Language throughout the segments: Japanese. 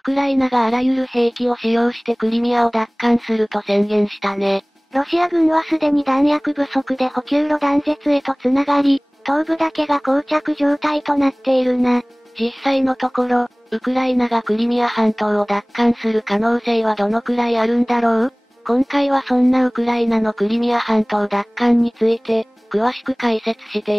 ウクライナがあらゆる兵器を使用してクリミアを奪還すると宣言したね。ロシア軍はすでに弾薬不足で補給路断絶へと繋がり、東部だけが膠着状態となっているな。実際のところ、ウクライナがクリミア半島を奪還する可能性はどのくらいあるんだろう？今回はそんなウクライナのクリミア半島奪還について、詳しく解説して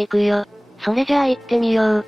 いくよ。それじゃあ行ってみよう。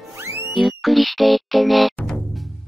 ゆっくりしていってね。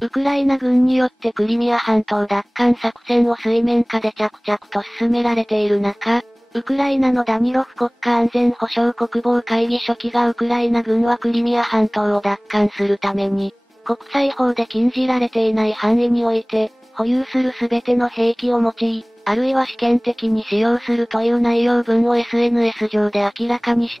ウクライナ軍によってクリミア半島奪還作戦を水面下で着々と進められている中、ウクライナのダニロフ国家安全保障国防会議書記がウクライナ軍はクリミア半島を奪還するために、国際法で禁じられていない範囲において、保有するすべての兵器を用い、あるいは試験的に使用するという内容文を SNS 上で明らかにし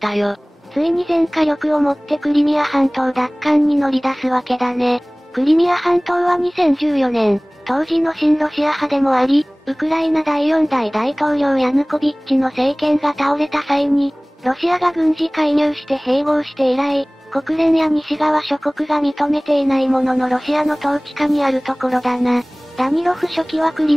たよ。ついに全火力を持ってクリミア半島奪還に乗り出すわけだね。クリミア半島は2014年、当時の新ロシア派でもあり、ウクライナ第4代大統領ヤヌコビッチの政権が倒れた際に、ロシアが軍事介入して併合して以来、国連や西側諸国が認めていないもののロシアの統治下にあるところだな。ダニロフ書記はクリ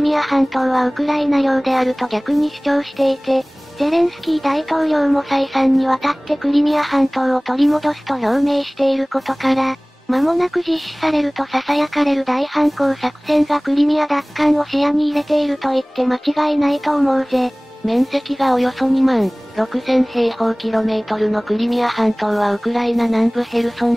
ミア半島はウクライナ領であると逆に主張していて、ゼレンスキー大統領も再三にわたってクリミア半島を取り戻すと表明していることから、間もなく実施されると囁かれる大反攻作戦がクリミア奪還を視野に入れていると言って間違いないと思うぜ。面積がおよそ2万6000平方キロメートルのクリミア半島はウクライナ南部ヘルソン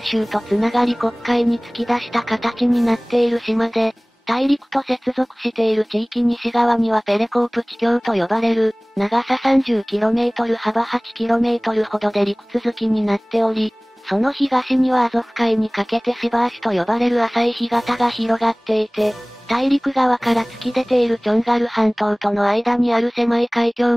州とつながり国会に突き出した形になっている島で、大陸と接続している地域西側にはペレコープ地境と呼ばれる、長さ 30km 幅 8km ほどで陸続きになっており、その東にはアゾフ海にかけてシバーシと呼ばれる浅い干潟が広がっていて、大陸側から突き出ているチョンガル半島との間にある狭い海峡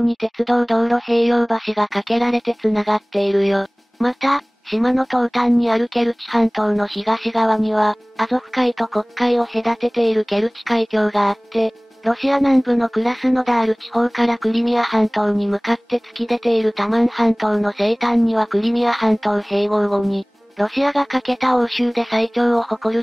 に鉄道道路併用橋が架けられて繋がっているよ。また、島の東端にあるケルチ半島の東側には、アゾフ海と黒海を隔てているケルチ海峡があって、ロシア南部のクラスノダール地方からクリミア半島に向かって突き出ているタマン半島の西端にはクリミア半島併合後に、ロシアが架けた欧州で最長を誇る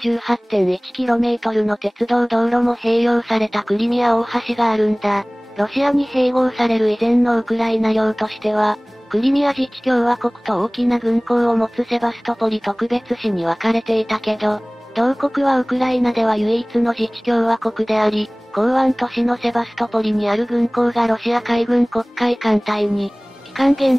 18.1km の鉄道道路も併用されたクリミア大橋があるんだ。ロシアに併合される以前のウクライナ領としては、クリミア自治共和国と大きな軍港を持つセバストポリ特別市に分かれていたけど、同国はウクライナでは唯一の自治共和国であり、港湾都市のセバストポリにある軍港がロシア海軍黒海艦隊に、期間限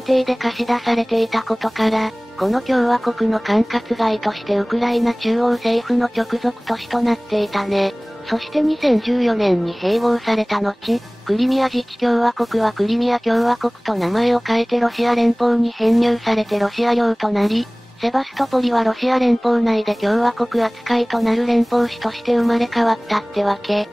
定で貸し出されていたことから、この共和国の管轄外としてウクライナ中央政府の直属都市となっていたね。そして2014年に併合された後、クリミア自治共和国はクリミア共和国と名前を変えてロシア連邦に編入されてロシア領となり、セバストポリはロシア連邦内で共和国扱いとなる連邦市として生まれ変わったってわけ。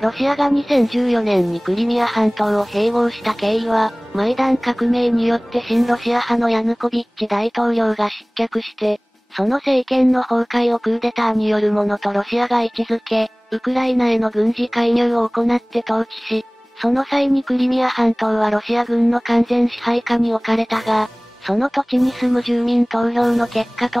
ロシアが2014年にクリミア半島を併合した経緯は、マイダン革命によって新ロシア派のヤヌコビッチ大統領が失脚して、その政権の崩壊をクーデターによるものとロシアが位置づけ、ウクライナへの軍事介入を行って統治し、その際にクリミア半島はロシア軍の完全支配下に置かれたが、その土地に住む住民投票の結果と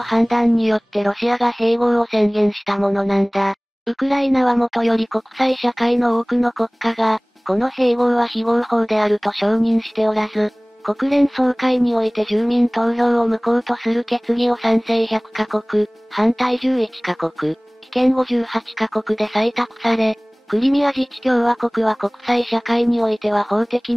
判断によってロシアが併合を宣言したものなんだ。ウクライナはもとより国際社会の多くの国家が、この併合は非合法であると承認しておらず、国連総会において住民投票を無効とする決議を賛成100カ国、反対11カ国、危険58カ国で採択され、クリミア自治共和国は国際社会においては法的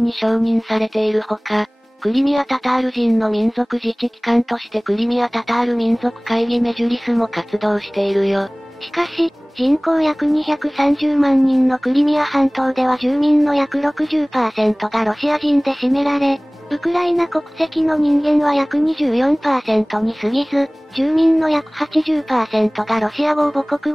に承認されているほか、クリミアタタール人の民族自治機関としてクリミアタタール民族会議メジュリスも活動しているよ。しかし、人口約230万人のクリミア半島では住民の約60%がロシア人で占められ、ウクライナ国籍の人間は約24%に過ぎず、住民の約80%がロシア語を母国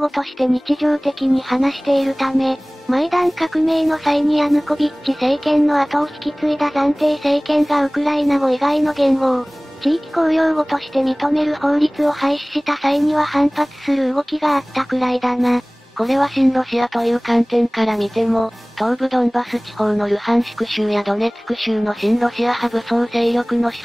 語として日常的に話しているため、マイダン革命の際にヤヌコビッチ政権の後を引き継いだ暫定政権がウクライナ語以外の言語を、地域公用語として認める法律を廃止した際には反発する動きがあったくらいだな。これは新ロシアという観点から見ても、東部ドンバス地方のルハンシク州やドネツク州の新ロシア派武装勢力の支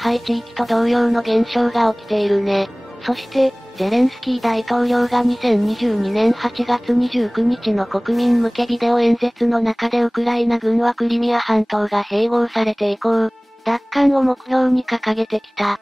配地域と同様の現象が起きているね。そして、ゼレンスキー大統領が2022年8月29日の国民向けビデオ演説の中でウクライナ軍はクリミア半島が併合されて以降、奪還を目標に掲げてきた。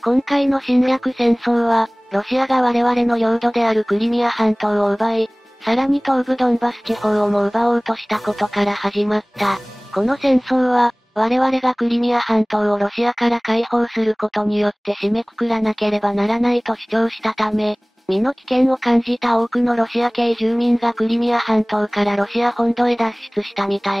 今回の侵略戦争は、ロシアが我々の領土であるクリミア半島を奪い、さらに東部ドンバス地方をも奪おうとしたことから始まった。この戦争は、我々がクリミア半島をロシアから解放することによって締めくくらなければならないと主張したため、身の危険を感じた多くのロシア系住民がクリミア半島からロシア本土へ脱出したみた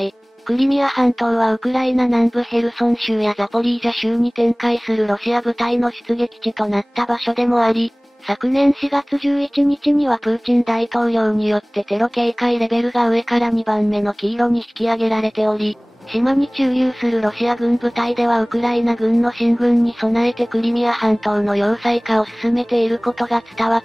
い。クリミア半島はウクライナ南部ヘルソン州やザポリージャ州に展開するロシア部隊の出撃地となった場所でもあり、昨年4月11日にはプーチン大統領によってテロ警戒レベルが上から2番目の黄色に引き上げられており、島に駐留するロシア軍部隊ではウクライナ軍の進軍に備えてクリミア半島の要塞化を進めていることが伝わっ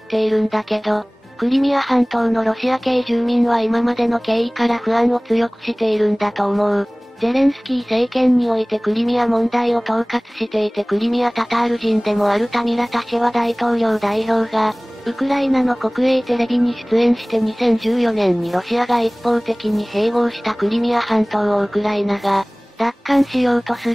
ているんだけど、クリミア半島のロシア系住民は今までの経緯から不安を強くしているんだと思う。ゼレンスキー政権においてクリミア問題を統括していてクリミアタタール人でもあるタミラ・タシェワ大統領代表が、ウクライナの国営テレビに出演して2014年にロシアが一方的に併合したクリミア半島をウクライナが奪還しようとす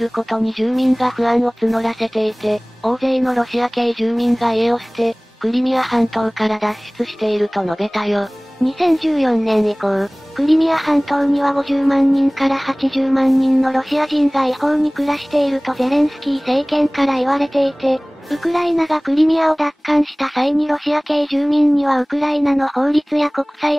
ることに住民が不安を募らせていて、大勢のロシア系住民が家を捨て、クリミア半島から脱出していると述べたよ。2014年以降、クリミア半島には50万人から80万人のロシア人が違法に暮らしているとゼレンスキー政権から言われていて、ウクライナがクリミアを奪還した際にロシア系住民にはウクライナの法律や国際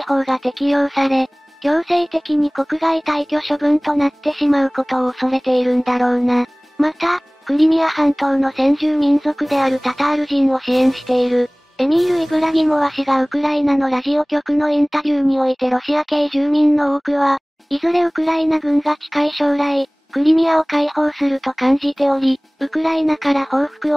法が適用され、強制的に国外退去処分となってしまうことを恐れているんだろうな。また、クリミア半島の先住民族であるタタール人を支援している、エミール・イブラギモワ氏がウクライナのラジオ局のインタビューにおいてロシア系住民の多くは、いずれウクライナ軍が近い将来、クリミアを解放すると感じており、ウクライナから報復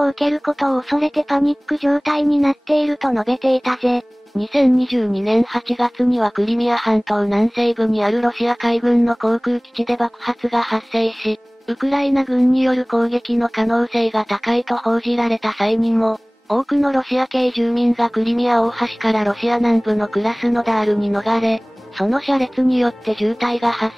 を受けることを恐れてパニック状態になっていると述べていたぜ。2022年8月にはクリミア半島南西部にあるロシア海軍の航空基地で爆発が発生し、ウクライナ軍による攻撃の可能性が高いと報じられた際にも、多くのロシア系住民がクリミア大橋からロシア南部のクラスノダールに逃れ、その車列によって渋滞が発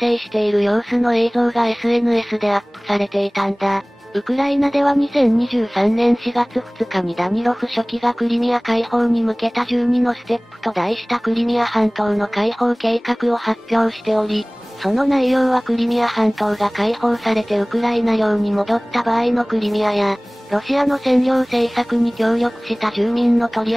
生している様子の映像が SNS でアップされていたんだ。ウクライナでは2023年4月2日にダニロフ書記がクリミア解放に向けた12のステップと題したクリミア半島の解放計画を発表しており、その内容はクリミア半島が解放されてウクライナ領に戻った場合のクリミアや、ロシアの占領政策に協力した住民の取り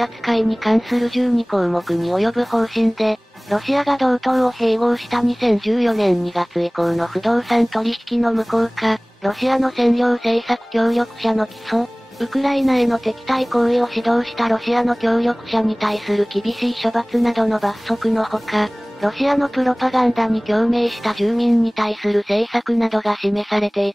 扱いに関する12項目に及ぶ方針で、ロシアが同等を併合した2014年2月以降の不動産取引の無効化、ロシアの占領政策協力者の起訴、ウクライナへの敵対行為を指導したロシアの協力者に対する厳しい処罰などの罰則のほか、ロシアのプロパガンダに共鳴した住民に対する政策などが示されてい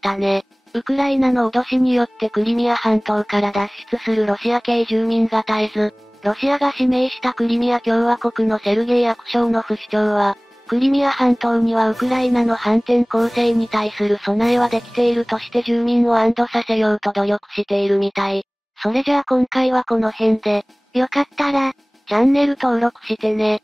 たね。ウクライナの脅しによってクリミア半島から脱出するロシア系住民が絶えず、ロシアが指名したクリミア共和国のセルゲイ役所の不主張は、クリミア半島にはウクライナの反転攻勢に対する備えはできているとして住民を安堵させようと努力しているみたい。それじゃあ今回はこの辺で、よかったら、チャンネル登録してね。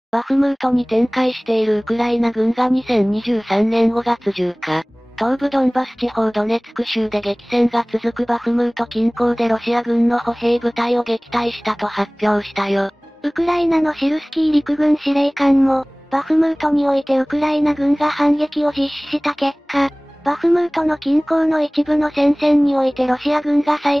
バフムートに展開しているウクライナ軍が2023年5月10日、東部ドンバス地方ドネツク州で激戦が続くバフムート近郊でロシア軍の歩兵部隊を撃退したと発表したよ。ウクライナのシルスキー陸軍司令官も、バフムートにおいてウクライナ軍が反撃を実施した結果、バフムートの近郊の一部の戦線においてロシア軍が最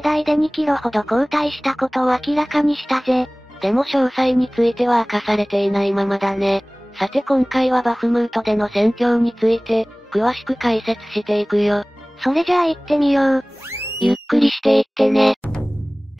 大で2キロほど後退したことを明らかにしたぜ。でも詳細については明かされていないままだね。さて今回はバフムートでの戦況について、詳しく解説していくよ。それじゃあ行ってみよう。ゆっくりしていってね。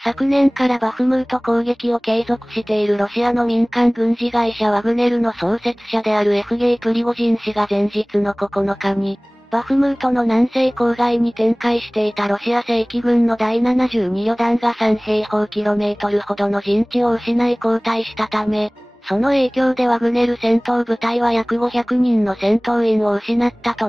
昨年からバフムート攻撃を継続しているロシアの民間軍事会社ワグネルの創設者であるエフゲイ・プリゴジン氏が前日の9日に、バフムートの南西郊外に展開していたロシア正規軍の第72旅団が3平方キロメートルほどの陣地を失い後退したため、その影響でワグネル戦闘部隊は約500人の戦闘員を失ったと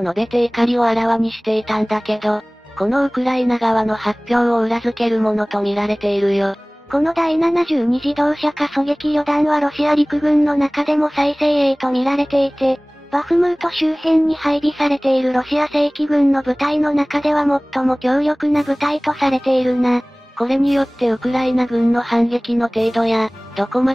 述べて怒りをあらわにしていたんだけど、このウクライナ側の発表を裏付けるものと見られているよ。この第72自動車化狙撃旅団はロシア陸軍の中でも最精鋭と見られていて、バフムート周辺に配備されているロシア正規軍の部隊の中では最も強力な部隊とされているな。これによってウクライナ軍の反撃の程度や、どこま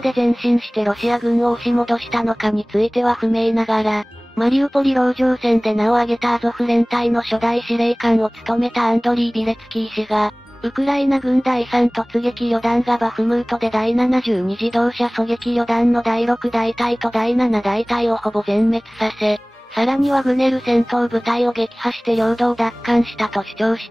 で前進してロシア軍を押し戻したのかについては不明ながら、マリウポリ籠城戦で名を挙げたアゾフ連隊の初代司令官を務めたアンドリー・ビレツキー氏が、ウクライナ軍第3突撃旅団がバフムートで第72自動車狙撃旅団の第6大隊と第7大隊をほぼ全滅させ、さらにワグネル戦闘部隊を撃破して領土を奪還したと主張し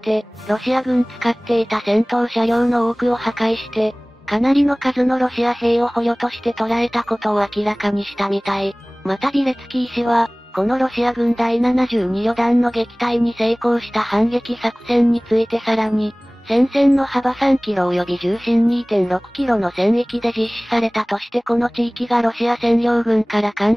て、ロシア軍使っていた戦闘車両の多くを破壊して、かなりの数のロシア兵を捕虜として捕らえたことを明らかにしたみたい。またビレツキー氏は、このロシア軍第72旅団の撃退に成功した反撃作戦についてさらに、戦線の幅3キロ及び重心2.6キロの戦域で実施されたとしてこの地域がロシア占領軍から完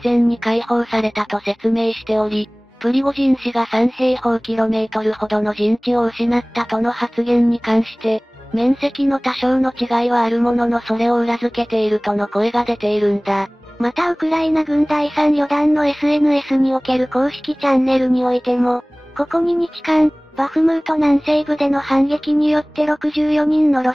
全に解放されたと説明しており、プリゴジン氏が3平方キロメートルほどの陣地を失ったとの発言に関して、面積の多少の違いはあるもののそれを裏付けているとの声が出ているんだ。またウクライナ軍第3旅団の SNS における公式チャンネルにおいても、ここに日間、バフムート南西部での反撃によって64人のロ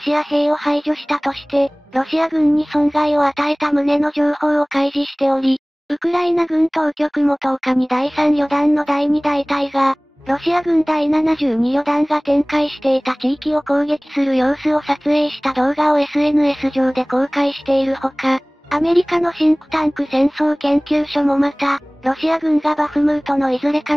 シア兵を排除したとして、ロシア軍に損害を与えた旨の情報を開示しており、ウクライナ軍当局も10日に第3旅団の第2大隊が、ロシア軍第72旅団が展開していた地域を攻撃する様子を撮影した動画を SNS 上で公開しているほか、アメリカのシンクタンク戦争研究所もまた、ロシア軍がバフムートのいずれか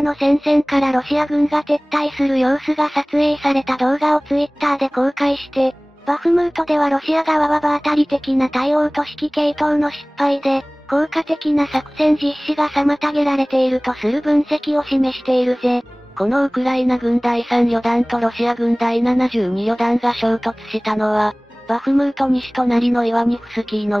の戦線からロシア軍が撤退する様子が撮影された動画をツイッターで公開して、バフムートではロシア側は場当たり的な対応と指揮系統の失敗で、効果的な作戦実施が妨げられているとする分析を示しているぜ。このウクライナ軍第3旅団とロシア軍第72旅団が衝突したのは、バフムート西隣のイワニフスキーの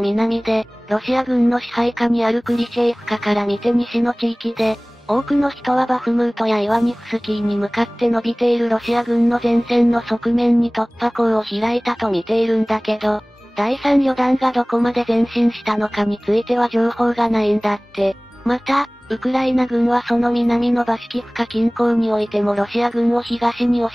南で、ロシア軍の支配下にあるクリシェーフカから見て西の地域で、多くの人はバフムートやイワニフスキーに向かって伸びているロシア軍の前線の側面に突破口を開いたと見ているんだけど、第3旅団がどこまで前進したのかについては情報がないんだって。また、ウクライナ軍はその南のバシキフカ近郊においてもロシア軍を東に押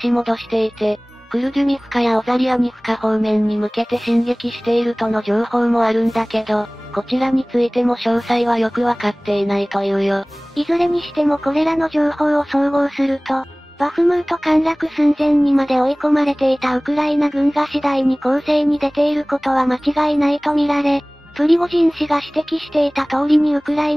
し戻していて、クルジュミフカやオザリアニフカ方面に向けて進撃しているとの情報もあるんだけど、こちらについても詳細はよくわかっていないというよ。いずれにしてもこれらの情報を総合すると、バフムート陥落寸前にまで追い込まれていたウクライナ軍が次第に攻勢に出ていることは間違いないと見られ、プリゴジン氏が指摘していた通りにウクライ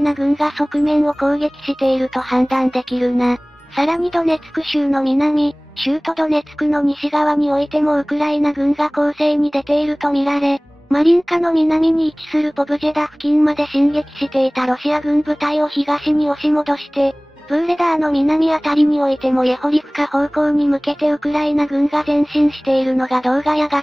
ナ軍が側面を攻撃していると判断できるな。さらにドネツク州の南、州都ドネツクの西側においてもウクライナ軍が攻勢に出ているとみられ、マリンカの南に位置するポブジェダ付近まで進撃していたロシア軍部隊を東に押し戻して、ブーレダーの南あたりにおいてもエホリフカ方向に向けてウクライナ軍が前進しているのが動画や画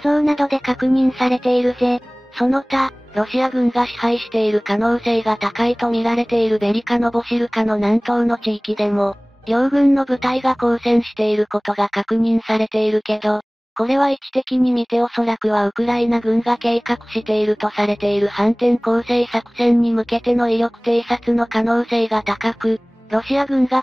像などで確認されているぜ。その他、ロシア軍が支配している可能性が高いと見られているベリカノボシルカの南東の地域でも、両軍の部隊が交戦していることが確認されているけど、これは位置的に見ておそらくはウクライナ軍が計画しているとされている反転攻勢作戦に向けての威力偵察の可能性が高く、ロシア軍が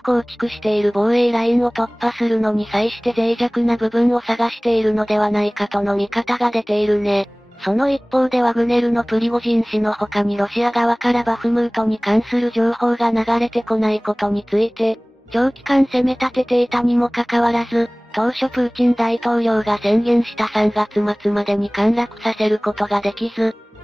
構築している防衛ラインを突破するのに際して脆弱な部分を探しているのではないかとの見方が出ているね。その一方でワグネルのプリゴジン氏の他にロシア側からバフムートに関する情報が流れてこないことについて、長期間攻め立てていたにもかかわらず、当初プーチン大統領が宣言した3月末までに陥落させることができず、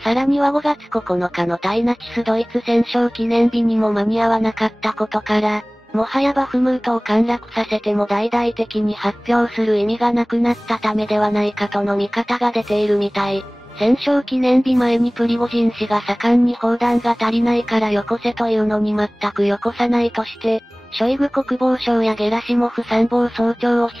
さらには5月9日の対ナチスドイツ戦勝記念日にも間に合わなかったことから、もはやバフムートを陥落させても大々的に発表する意味がなくなったためではないかとの見方が出ているみたい。戦勝記念日前にプリゴジン氏が盛んに砲弾が足りないからよこせというのに全くよこさないとして、ショイグ国防省やゲラシモフ参謀総長を批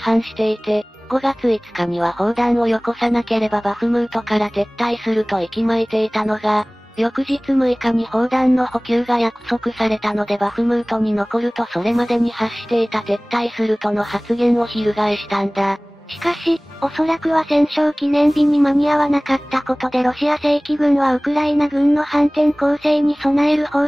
判していて、5月5日には砲弾をよこさなければバフムートから撤退すると息巻いていたのが、翌日6日に砲弾の補給が約束されたのでバフムートに残るとそれまでに発していた撤退するとの発言を翻したんだ。しかし、おそらくは戦勝記念日に間に合わなかったことでロシア正規軍はウクライナ軍の反転攻勢に備える方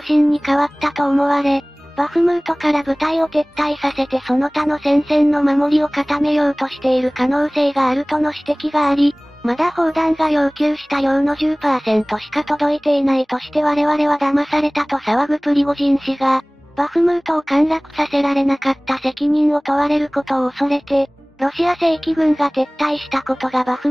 針に変わったと思われ、バフムートから部隊を撤退させてその他の戦線の守りを固めようとしている可能性があるとの指摘があり、まだ砲弾が要求した量の10%しか届いていないとして我々は騙されたと騒ぐプリゴジン氏が、バフムートを陥落させられなかった責任を問われることを恐れて、ロシア正規軍が撤退したことがバフ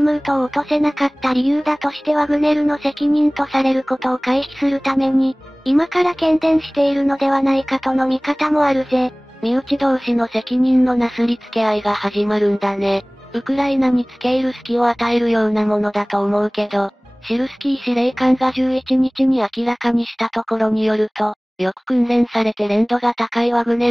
ムートを落とせなかった理由だとしてワグネルの責任とされることを回避するために、今から懸伝しているのではないかとの見方もあるぜ。身内同士の責任のなすりつけ合いが始まるんだね。ウクライナに付け入る隙を与えるようなものだと思うけど、シルスキー司令官が11日に明らかにしたところによると、よく訓練されて連度が高いワグネ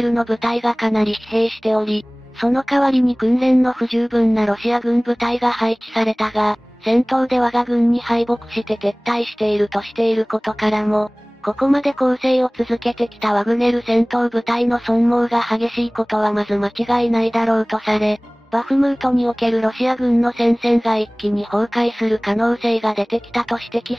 ルの部隊がかなり疲弊しており、その代わりに訓練の不十分なロシア軍部隊が配置されたが、戦闘で我が軍に敗北して撤退しているとしていることからも、ここまで攻勢を続けてきたワグネル戦闘部隊の損耗が激しいことはまず間違いないだろうとされ、バフムートにおけるロシア軍の戦線が一気に崩壊する可能性が出てきたと指摘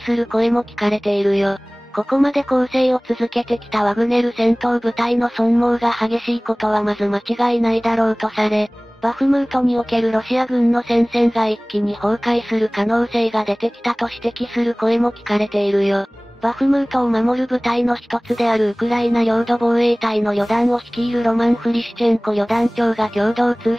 する声も聞かれているよ。ここまで攻勢を続けてきたワグネル戦闘部隊の損耗が激しいことはまず間違いないだろうとされ、バフムートにおけるロシア軍の戦線が一気に崩壊する可能性が出てきたと指摘する声も聞かれているよ。バフムートを守る部隊の一つであるウクライナ領土防衛隊の旅団を率いるロマン・フリシチェンコ旅団長が共同通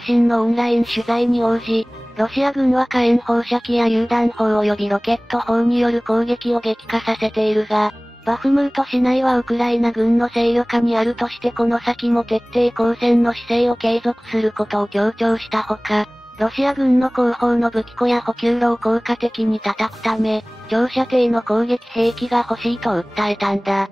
信のオンライン取材に応じ、ロシア軍は火炎放射器や榴弾砲及びロケット砲による攻撃を激化させているが、バフムート市内はウクライナ軍の制御下にあるとしてこの先も徹底抗戦の姿勢を継続することを強調したほか、ロシア軍の後方の武器庫や補給路を効果的に叩くため、長射程の攻撃兵器が欲しいと訴えたんだ。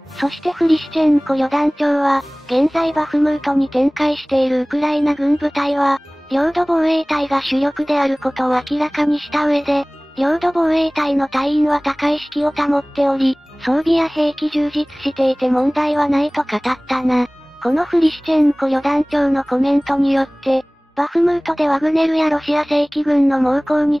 そしてフリシチェンコ旅団長は、現在バフムートに展開しているウクライナ軍部隊は、領土防衛隊が主力であることを明らかにした上で、領土防衛隊の隊員は高い士気を保っており、装備や兵器充実していて問題はないと語ったな。このフリシチェンコ旅団長のコメントによって、バフムートでワグネルやロシア正規軍の猛攻に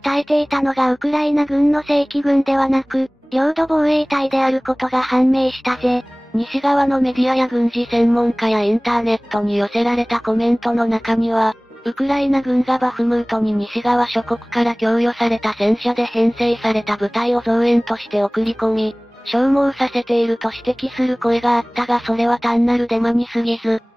耐えていたのがウクライナ軍の正規軍ではなく、領土防衛隊であることが判明したぜ。西側のメディアや軍事専門家やインターネットに寄せられたコメントの中には、ウクライナ軍がバフムートに西側諸国から供与された戦車で編成された部隊を増援として送り込み、消耗させていると指摘する声があったがそれは単なるデマに過ぎず、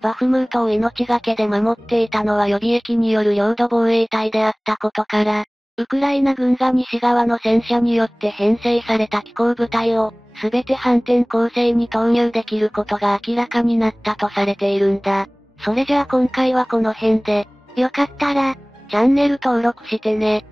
バフムートを命がけで守っていたのは予備役による領土防衛隊であったことから、ウクライナ軍が西側の戦車によって編成された機構部隊を、すべて反転攻勢に投入できることが明らかになったとされているんだ。それじゃあ今回はこの辺で、よかったら、チャンネル登録してね。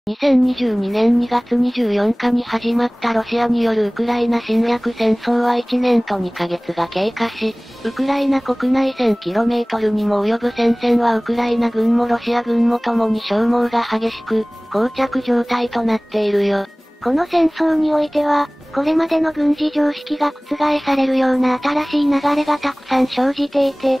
2022年2月24日に始まったロシアによるウクライナ侵略戦争は1年と2ヶ月が経過し、ウクライナ国内 1000km にも及ぶ戦線はウクライナ軍もロシア軍も共に消耗が激しく、膠着状態となっているよ。この戦争においては、これまでの軍事常識が覆されるような新しい流れがたくさん生じていて、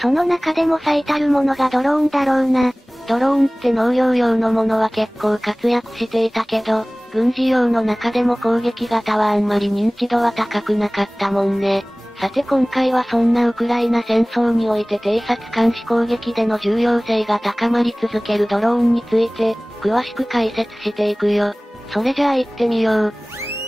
その中でも最たるものがドローンだろうな。ドローンって農業用のものは結構活躍していたけど、軍事用の中でも攻撃型はあんまり認知度は高くなかったもんね。さて今回はそんなウクライナ戦争において偵察監視攻撃での重要性が高まり続けるドローンについて、詳しく解説していくよ。それじゃあ行ってみよう。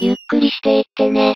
ゆっくりしていってね。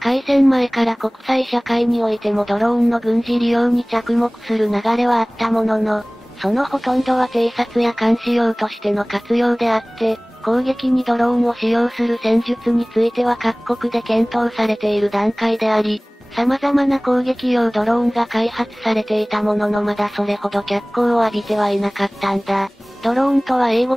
開戦前から国際社会においてもドローンの軍事利用に着目する流れはあったものの、そのほとんどは偵察や監視用としての活用であって、攻撃にドローンを使用する戦術については各国で検討されている段階であり、様々な攻撃用ドローンが開発されていたもののまだそれほど脚光を浴びてはいなかったんだ。ドローンとは英語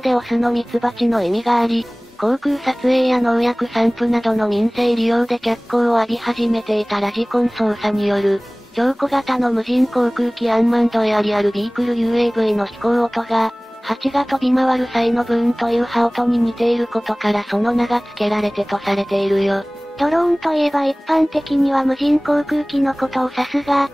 でオスのミツバチの意味があり、航空撮影や農薬散布などの民生利用で脚光を浴び始めていたラジコン操作による、超小型の無人航空機アンマンドエアリアルビークル UAV の飛行音が、蜂が飛び回る際のブーンという羽音に似ていることからその名が付けられてとされているよ。ドローンといえば一般的には無人航空機のことを指すが、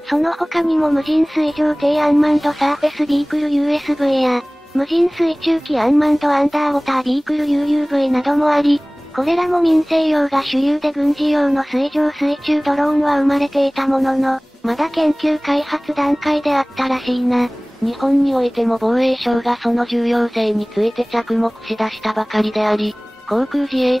その他にも無人水上低アンマンドサーフェスビークル USV や、無人水中機アンマンドアンダーウォータービークル UUV などもあり、これらも民生用が主流で軍事用の水上水中ドローンは生まれていたものの、まだ研究開発段階であったらしいな。日本においても防衛省がその重要性について着目しだしたばかりであり、航空自衛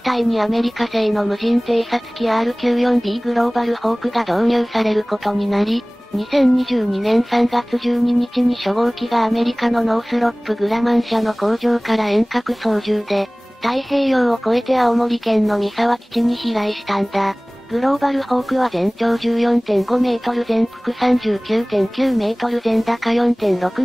隊にアメリカ製の無人偵察機 R94B グローバルホークが導入されることになり、2022年3月12日に初号機がアメリカのノースロップグラマン社の工場から遠隔操縦で、太平洋を越えて青森県の三沢基地に飛来したんだ。グローバルホークは全長14.5メートル全幅39.9メートル全高4.6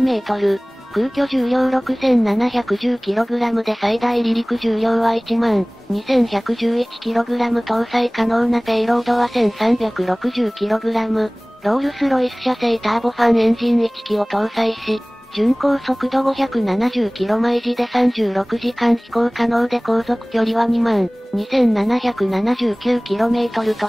メートル。空虚重量 6710kg で最大離陸重量は1万 2111kg 搭載可能なペイロードは 1360kg。ロールスロイス社製ターボファンエンジン1機を搭載し、巡航速度 570km 毎時で36時間飛行可能で航続距離は2万 2779km と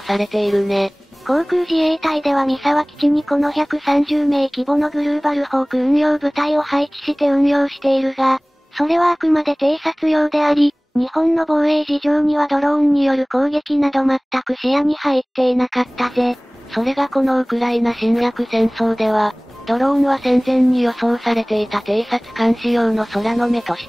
されているね。航空自衛隊では三沢基地にこの130名規模のグルーバルホーク運用部隊を配置して運用しているが、それはあくまで偵察用であり、日本の防衛事情にはドローンによる攻撃など全く視野に入っていなかったぜ。それがこのウクライナ侵略戦争では、ドローンは戦前に予想されていた偵察監視用の空の目とし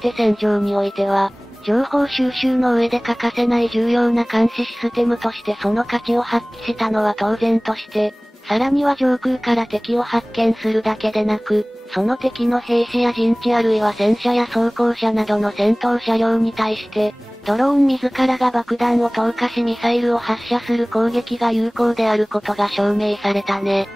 て戦場においては、情報収集の上で欠かせない重要な監視システムとしてその価値を発揮したのは当然として、さらには上空から敵を発見するだけでなく、その敵の兵士や陣地あるいは戦車や装甲車などの戦闘車両に対して、ドローン自らが爆弾を投下しミサイルを発射する攻撃が有効であることが証明されたね。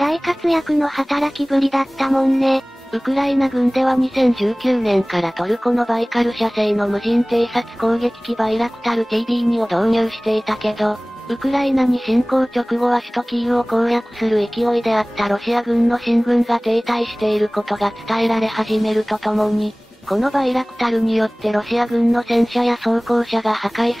大活躍の働きぶりだったもんね。ウクライナ軍では2019年からトルコのバイカル社製の無人偵察攻撃機バイラクタル TB2 を導入していたけど、ウクライナに侵攻直後は首都キーウを攻略する勢いであったロシア軍の進軍が停滞していることが伝えられ始めるとともに、このバイラクタルによってロシア軍の戦車や装甲車が破壊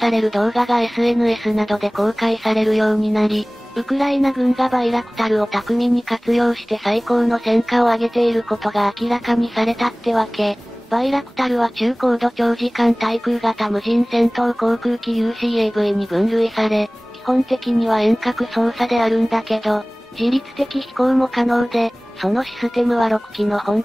される動画が SNS などで公開されるようになり、ウクライナ軍がバイラクタルを巧みに活用して最高の戦果を上げていることが明らかにされたってわけ。バイラクタルは中高度長時間対空型無人戦闘航空機 UCAV に分類され、基本的には遠隔操作であるんだけど、自律的飛行も可能で、そのシステムは6機の本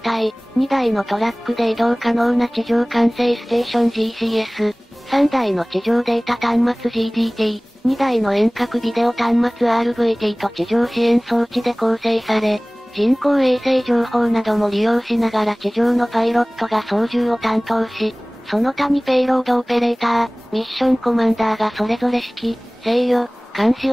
体、2台のトラックで移動可能な地上管制ステーション GCS、3台の地上データ端末 GDT、2台の遠隔ビデオ端末 RVT と地上支援装置で構成され、人工衛星情報なども利用しながら地上のパイロットが操縦を担当し、その他にペイロードオペレーター、ミッションコマンダーがそれぞれ指揮、制御、監視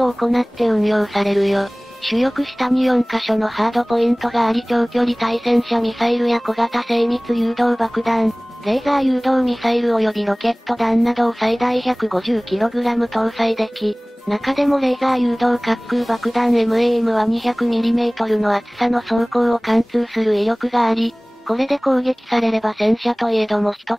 を行って運用されるよ。主翼下に4箇所のハードポイントがあり長距離対戦車ミサイルや小型精密誘導爆弾、レーザー誘導ミサイル及びロケット弾などを最大 150kg 搭載でき、中でもレーザー誘導滑空爆弾 MAM は 200mm の厚さの装甲を貫通する威力があり、これで攻撃されれば戦車といえどもひと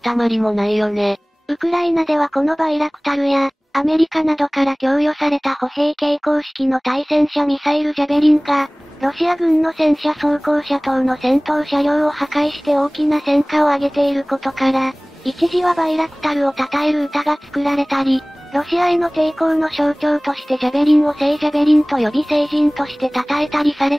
たまりもないよね。ウクライナではこのバイラクタルや、アメリカなどから供与された歩兵系公式の対戦車ミサイルジャベリンが、ロシア軍の戦車装甲車等の戦闘車両を破壊して大きな戦果を上げていることから、一時はバイラクタルを称える歌が作られたり、ロシアへの抵抗の象徴としてジャベリンを聖ジャベリンと呼び聖人として称えたりされ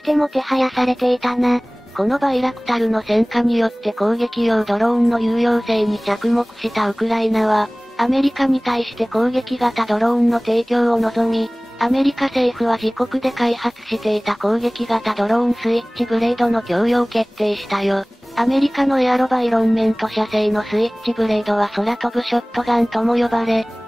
ても手配されていたな。このバイラクタルの戦果によって攻撃用ドローンの有用性に着目したウクライナは、アメリカに対して攻撃型ドローンの提供を望み、アメリカ政府は自国で開発していた攻撃型ドローンスイッチブレードの供与を決定したよ。アメリカのエアロバイロンメント社製のスイッチブレードは空飛ぶショットガンとも呼ばれ、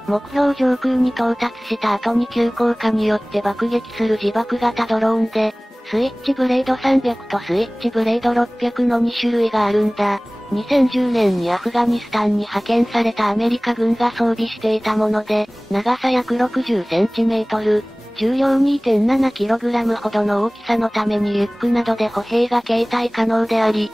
目標上空に到達した後に急降下によって爆撃する自爆型ドローンで、スイッチブレード300とスイッチブレード600の2種類があるんだ。2010年にアフガニスタンに派遣されたアメリカ軍が装備していたもので、長さ約60センチメートル、重量 2.7kg ほどの大きさのためにリュックなどで歩兵が携帯可能であり、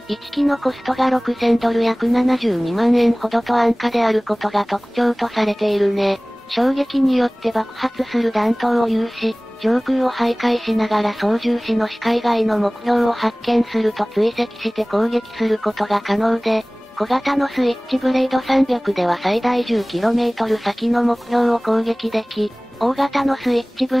1機のコストが6000ドル約72万円ほどと安価であることが特徴とされているね。衝撃によって爆発する弾頭を有し、上空を徘徊しながら操縦士の視界外の目標を発見すると追跡して攻撃することが可能で、小型のスイッチブレード300では最大 10km 先の目標を攻撃でき、大型のスイッチブ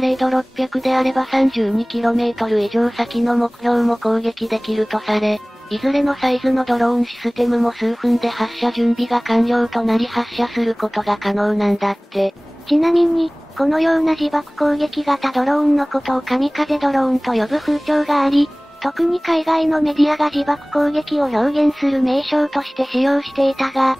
レード600であれば 32km 以上先の目標も攻撃できるとされ、いずれのサイズのドローンシステムも数分で発射準備が完了となり発射することが可能なんだって。ちなみに、このような自爆攻撃型ドローンのことを神風ドローンと呼ぶ風潮があり、特に海外のメディアが自爆攻撃を表現する名称として使用していたが、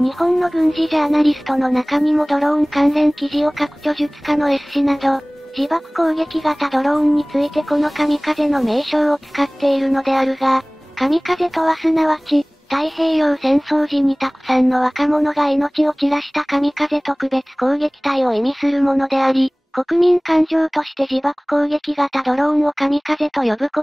日本の軍事ジャーナリストの中にもドローン関連記事を書く著述家の S 氏など、自爆攻撃型ドローンについてこの神風の名称を使っているのであるが、神風とはすなわち、太平洋戦争時にたくさんの若者が命を散らした神風特別攻撃隊を意味するものであり、国民感情として自爆攻撃型ドローンを神風と呼ぶこ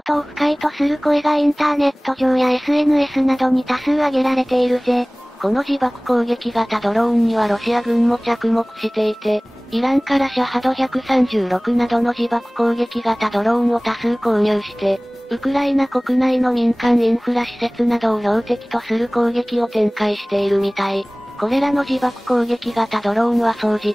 とを不快とする声がインターネット上や SNS などに多数挙げられているぜ。この自爆攻撃型ドローンにはロシア軍も着目していて、イランからシャハド136などの自爆攻撃型ドローンを多数購入して、ウクライナ国内の民間インフラ施設などを標的とする攻撃を展開しているみたい。これらの自爆攻撃型ドローンは総じ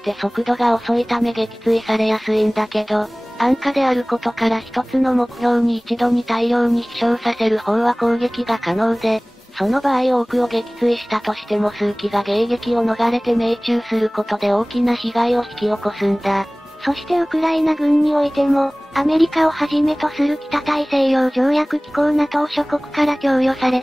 て速度が遅いため撃墜されやすいんだけど、安価であることから一つの目標に一度に大量に飛翔させる方は攻撃が可能で、その場合多くを撃墜したとしても数機が迎撃を逃れて命中することで大きな被害を引き起こすんだ。そしてウクライナ軍においても、アメリカをはじめとする北大西洋条約機構 NATO 諸国から供与され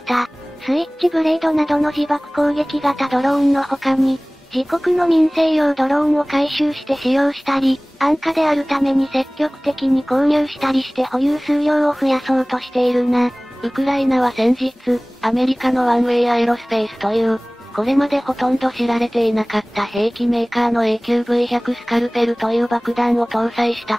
た、スイッチブレードなどの自爆攻撃型ドローンの他に、自国の民生用ドローンを回収して使用したり、安価であるために積極的に購入したりして保有数量を増やそうとしているな。ウクライナは先日、アメリカのワンウェイアエロスペースという、これまでほとんど知られていなかった兵器メーカーの AQV100 スカルペルという爆弾を搭載した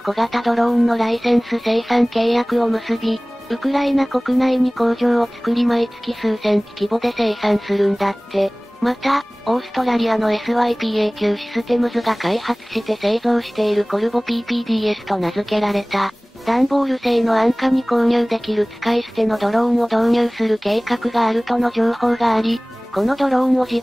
小型ドローンのライセンス生産契約を結び、ウクライナ国内に工場を作り毎月数千機規模で生産するんだって。また、オーストラリアの SYPAQ システムズが開発して製造しているコルボ PPDS と名付けられた、段ボール製の安価に購入できる使い捨てのドローンを導入する計画があるとの情報があり、このドローンを自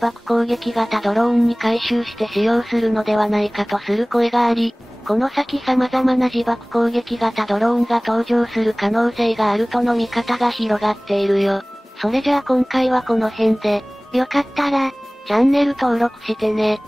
爆攻撃型ドローンに回収して使用するのではないかとする声があり、この先様々な自爆攻撃型ドローンが登場する可能性があるとの見方が広がっているよ。それじゃあ今回はこの辺で、よかったら、チャンネル登録してね。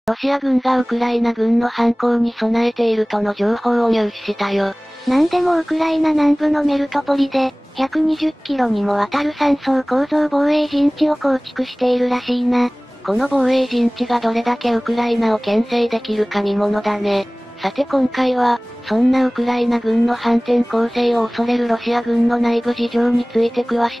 ロシア軍がウクライナ軍の反攻に備えているとの情報を入手したよ。なんでもウクライナ南部のメルトポリで、120キロにもわたる3層構造防衛陣地を構築しているらしいな。この防衛陣地がどれだけウクライナを牽制できるか見ものだね。さて今回は、そんなウクライナ軍の反転攻勢を恐れるロシア軍の内部事情について詳し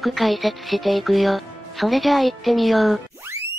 く解説していくよ。それじゃあ行ってみよう。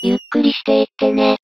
ゆっくりしていってね。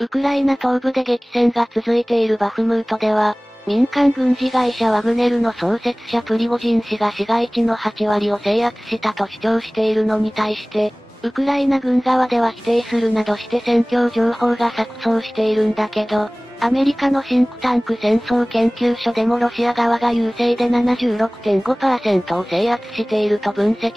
ウクライナ東部で激戦が続いているバフムートでは、民間軍事会社ワグネルの創設者プリゴジン氏が市街地の8割を制圧したと主張しているのに対して、ウクライナ軍側では否定するなどして戦況情報が錯綜しているんだけど、アメリカのシンクタンク戦争研究所でもロシア側が優勢で76.5%を制圧していると分析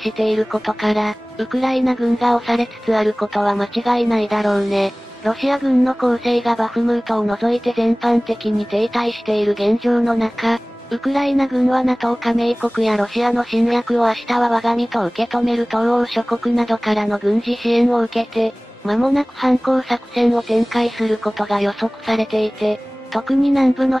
していることから、ウクライナ軍が押されつつあることは間違いないだろうね。ロシア軍の攻勢がバフムートを除いて全般的に停滞している現状の中、ウクライナ軍は NATO 加盟国やロシアの侵略を明日は我が身と受け止める東欧諸国などからの軍事支援を受けて、間もなく反攻作戦を展開することが予測されていて、特に南部の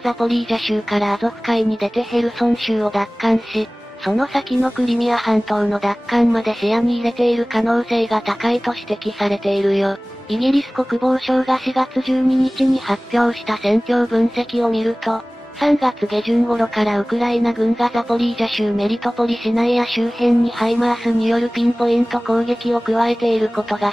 ザポリージャ州からアゾフ海に出てヘルソン州を奪還し、その先のクリミア半島の奪還まで視野に入れている可能性が高いと指摘されているよ。イギリス国防省が4月12日に発表した戦況分析を見ると、3月下旬頃からウクライナ軍がザポリージャ州メリトポリ市内や周辺にハイマースによるピンポイント攻撃を加えていることが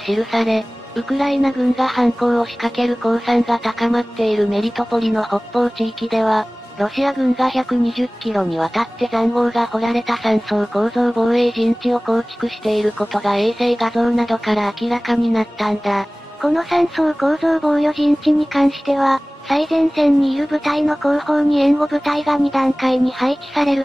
記され、ウクライナ軍が反攻を仕掛ける降参が高まっているメリトポリの北方地域では、ロシア軍が120キロにわたって残壕が掘られた山層構造防衛陣地を構築していることが衛星画像などから明らかになったんだ。この山層構造防御陣地に関しては、最前線にいる部隊の後方に援護部隊が2段階に配置される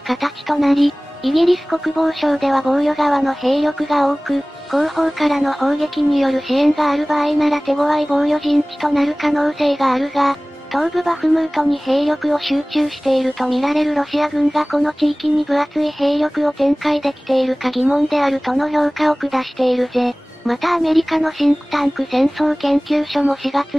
形となり、イギリス国防省では防御側の兵力が多く、後方からの砲撃による支援がある場合なら手強い防御陣地となる可能性があるが、東部バフムートに兵力を集中していると見られるロシア軍がこの地域に分厚い兵力を展開できているか疑問であるとの評価を下しているぜ。またアメリカのシンクタンク戦争研究所も4月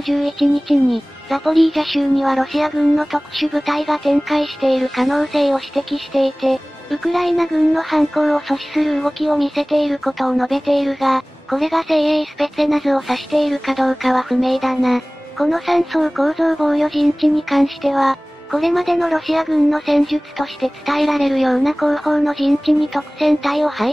11日に、ザポリージャ州にはロシア軍の特殊部隊が展開している可能性を指摘していて、ウクライナ軍の反攻を阻止する動きを見せていることを述べているが、これが精鋭スペツェナズを指しているかどうかは不明だな。この三層構造防御陣地に関しては、これまでのロシア軍の戦術として伝えられるような後方の陣地に特戦隊を配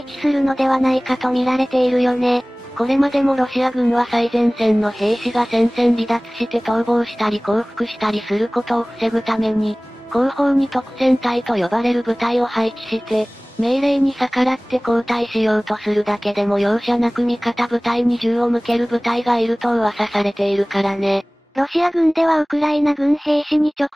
置するのではないかと見られているよね。これまでもロシア軍は最前線の兵士が戦線離脱して逃亡したり降伏したりすることを防ぐために、後方に特戦隊と呼ばれる部隊を配置して、命令に逆らって交代しようとするだけでも容赦なく味方部隊に銃を向ける部隊がいると噂されているからね。ロシア軍ではウクライナ軍兵士に直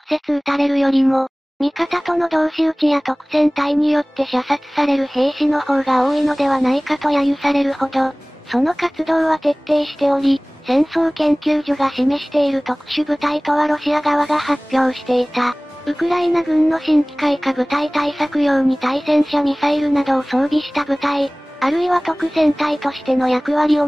接撃たれるよりも、味方との同士討ちや特戦隊によって射殺される兵士の方が多いのではないかと揶揄されるほど、その活動は徹底しており、戦争研究所が示している特殊部隊とはロシア側が発表していた。ウクライナ軍の新機械化部隊対策用に対戦車ミサイルなどを装備した部隊、あるいは特戦隊としての役割を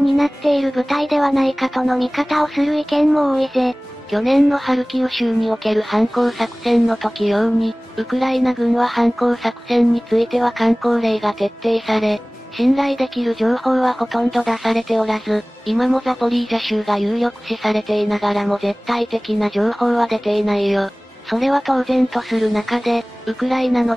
担っている部隊ではないかとの見方をする意見も多いぜ。去年のハルキウ州における反攻作戦の時用に、ウクライナ軍は反攻作戦については観光令が徹底され、信頼できる情報はほとんど出されておらず、今もザポリージャ州が有力視されていながらも絶対的な情報は出ていないよ。それは当然とする中で、ウクライナの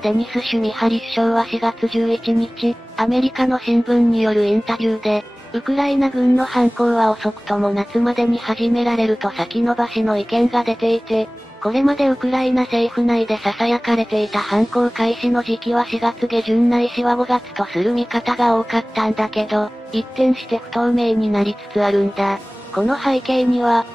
デニス・シュミハリ首相は4月11日、アメリカの新聞によるインタビューで、ウクライナ軍の反攻は遅くとも夏までに始められると先延ばしの意見が出ていて、これまでウクライナ政府内で囁かれていた反攻開始の時期は4月下旬ないしは5月とする見方が多かったんだけど、一転して不透明になりつつあるんだ。この背景には、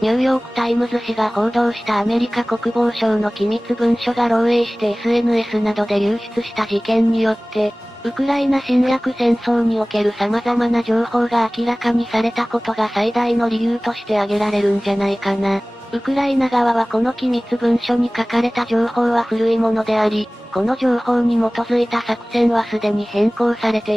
ニューヨークタイムズ紙が報道したアメリカ国防省の機密文書が漏洩して SNS などで流出した事件によって、ウクライナ侵略戦争における様々な情報が明らかにされたことが最大の理由として挙げられるんじゃないかな。ウクライナ側はこの機密文書に書かれた情報は古いものであり、この情報に基づいた作戦はすでに変更されて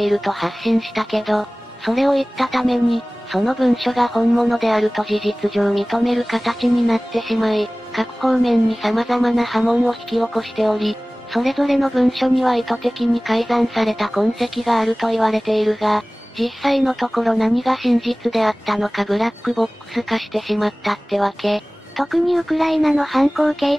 いると発信したけど、それを言ったために、その文書が本物であると事実上認める形になってしまい、各方面に様々な波紋を引き起こしており、それぞれの文書には意図的に改ざんされた痕跡があると言われているが、実際のところ何が真実であったのかブラックボックス化してしまったってわけ。特にウクライナの反攻計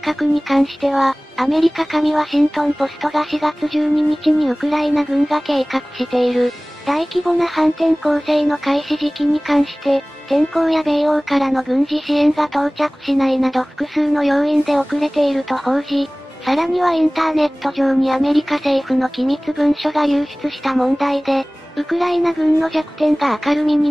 画に関しては、アメリカ紙ワシントンポストが4月12日にウクライナ軍が計画している、大規模な反転攻勢の開始時期に関して、天候や米欧からの軍事支援が到着しないなど複数の要因で遅れていると報じ、さらにはインターネット上にアメリカ政府の機密文書が流出した問題で、ウクライナ軍の弱点が明るみに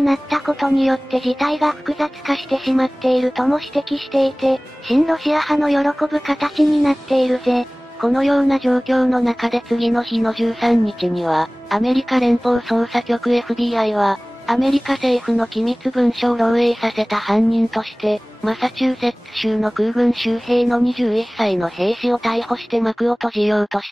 なったことによって事態が複雑化してしまっているとも指摘していて、新ロシア派の喜ぶ形になっているぜ。このような状況の中で次の日の13日には、アメリカ連邦捜査局 FBI は、アメリカ政府の機密文書を漏洩させた犯人として、マサチューセッツ州の空軍州兵の21歳の兵士を逮捕して幕を閉じようとし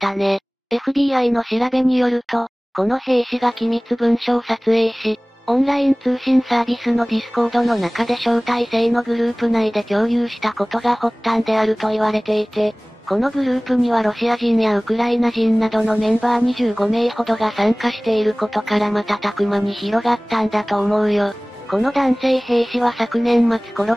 たね。FBI の調べによると、この兵士が機密文書を撮影し、オンライン通信サービスのディスコードの中で招待制のグループ内で共有したことが発端であると言われていて、このグループにはロシア人やウクライナ人などのメンバー25名ほどが参加していることからまた瞬く間に広がったんだと思うよ。この男性兵士は昨年末頃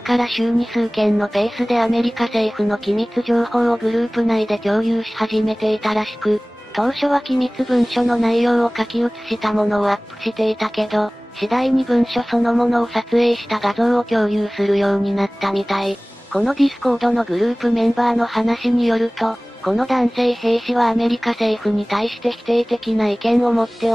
から週に数件のペースでアメリカ政府の機密情報をグループ内で共有し始めていたらしく、当初は機密文書の内容を書き写したものをアップしていたけど、次第に文書そのものを撮影した画像を共有するようになったみたい。このディスコードのグループメンバーの話によると、この男性兵士はアメリカ政府に対して否定的な意見を持って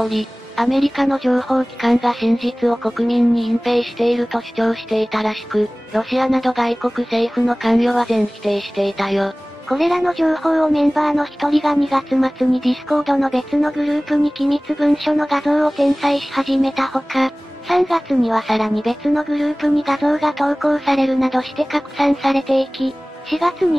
おり、アメリカの情報機関が真実を国民に隠蔽していると主張していたらしく、ロシアなど外国政府の関与は全否定していたよ。これらの情報をメンバーの一人が2月末にディスコードの別のグループに機密文書の画像を転載し始めたほか、3月にはさらに別のグループに画像が投稿されるなどして拡散されていき、4月に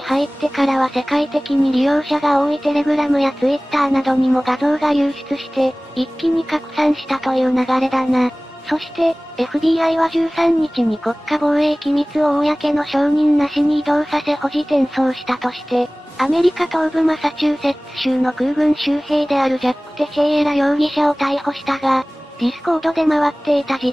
入ってからは世界的に利用者が多いテレグラムやツイッターなどにも画像が流出して、一気に拡散したという流れだな。そして、FBI は13日に国家防衛機密を公の承認なしに移動させ保持転送したとして、アメリカ東部マサチューセッツ州の空軍州兵であるジャック・テチェイエラ容疑者を逮捕したが、ディスコードで回っていた時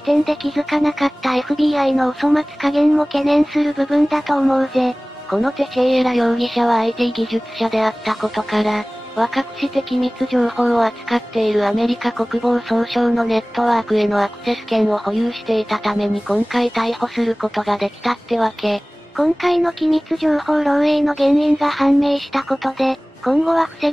点で気づかなかった FBI のお粗末加減も懸念する部分だと思うぜ。このテイシェイラ容疑者は IT 技術者であったことから、若くして機密情報を扱っているアメリカ国防総省のネットワークへのアクセス権を保有していたために今回逮捕することができたってわけ。今回の機密情報漏洩の原因が判明したことで、今後は防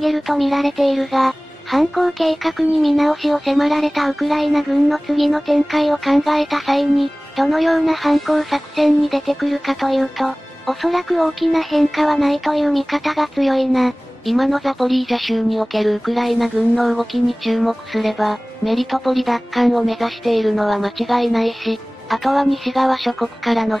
げると見られているが、犯行計画に見直しを迫られたウクライナ軍の次の展開を考えた際に、どのような犯行作戦に出てくるかというと、おそらく大きな変化はないという見方が強いな。今のザポリージャ州におけるウクライナ軍の動きに注目すれば、メリトポリ奪還を目指しているのは間違いないし、あとは西側諸国からの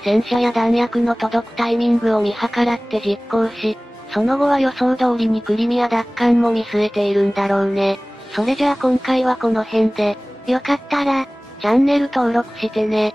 戦車や弾薬の届くタイミングを見計らって実行し、その後は予想通りにクリミア奪還も見据えているんだろうね。それじゃあ今回はこの辺で、よかったら、チャンネル登録してね。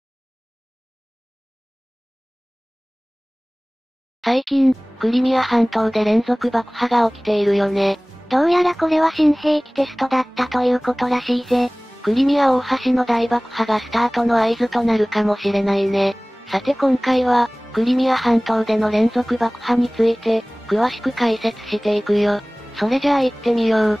最近、クリミア半島で連続爆破が起きているよね。どうやらこれは新兵器テストだったということらしいぜ。クリミア大橋の大爆破がスタートの合図となるかもしれないね。さて今回は、クリミア半島での連続爆破について、詳しく解説していくよ。それじゃあ行ってみよう。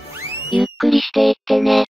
ゆっくりしていってね。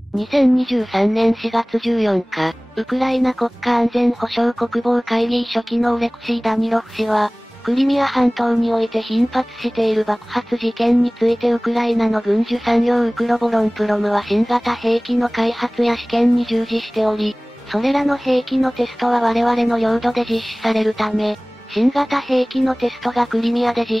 2023年4月14日、ウクライナ国家安全保障国防会議書記のオレクシー・ダニロフ氏は、クリミア半島において頻発している爆発事件についてウクライナの軍需産業ウクロボロンプロムは新型兵器の開発や試験に従事しており、それらの兵器のテストは我々の領土で実施されるため、新型兵器のテストがクリミアで実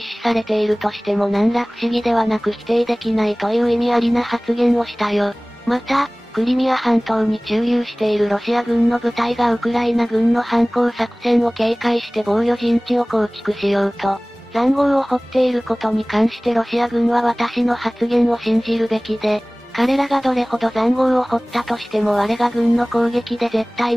施されているとしても何ら不思議ではなく否定できないという意味ありな発言をしたよ。また、クリミア半島に駐留しているロシア軍の部隊がウクライナ軍の反攻作戦を警戒して防御陣地を構築しようと、残壕を掘っていることに関してロシア軍は私の発言を信じるべきで、彼らがどれほど残壕を掘ったとしても我が軍の攻撃で絶対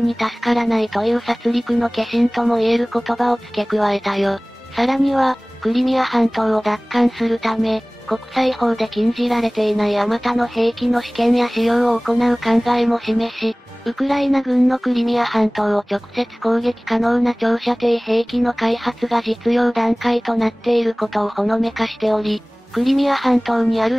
に助からないという殺戮の化身とも言える言葉を付け加えたよ。さらには、クリミア半島を奪還するため、国際法で禁じられていないあまたの兵器の試験や使用を行う考えも示し、ウクライナ軍のクリミア半島を直接攻撃可能な長射程兵器の開発が実用段階となっていることをほのめかしており、クリミア半島にある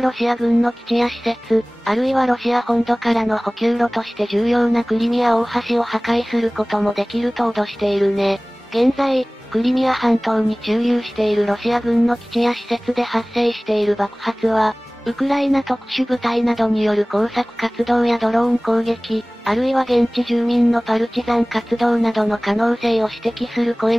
ロシア軍の基地や施設、あるいはロシア本土からの補給路として重要なクリミア大橋を破壊することもできると脅しているね。現在、クリミア半島に駐留しているロシア軍の基地や施設で発生している爆発は、ウクライナ特殊部隊などによる工作活動やドローン攻撃、あるいは現地住民のパルチザン活動などの可能性を指摘する声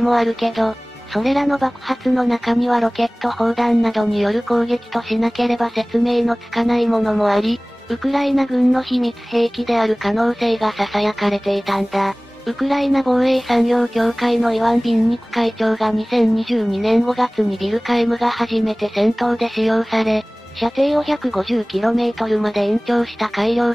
もあるけど、それらの爆発の中にはロケット砲弾などによる攻撃としなければ説明のつかないものもあり、ウクライナ軍の秘密兵器である可能性が囁かれていたんだ。ウクライナ防衛産業協会のイワン・ビンニク会長が2022年5月にビルカイムが初めて戦闘で使用され、射程を 150km まで延長した改良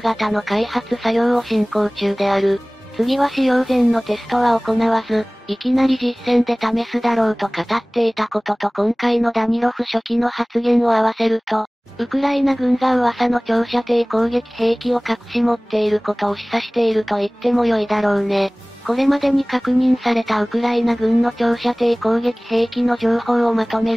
型の開発作業を進行中である。次は使用前のテストは行わず、いきなり実戦で試すだろうと語っていたことと今回のダニロフ初期の発言を合わせると、ウクライナ軍が噂の長射程攻撃兵器を隠し持っていることを示唆していると言っても良いだろうね。これまでに確認されたウクライナ軍の長射程攻撃兵器の情報をまとめ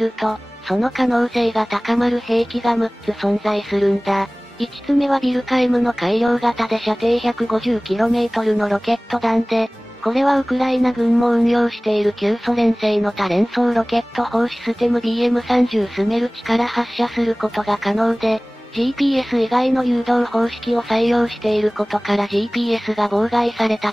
ると、その可能性が高まる兵器が6つ存在するんだ。5つ目はビルカイムの改良型で射程 150km のロケット弾で、これはウクライナ軍も運用している旧ソ連製の多連装ロケット砲システム BM30 スメルチから発射することが可能で、GPS 以外の誘導方式を採用していることから GPS が妨害された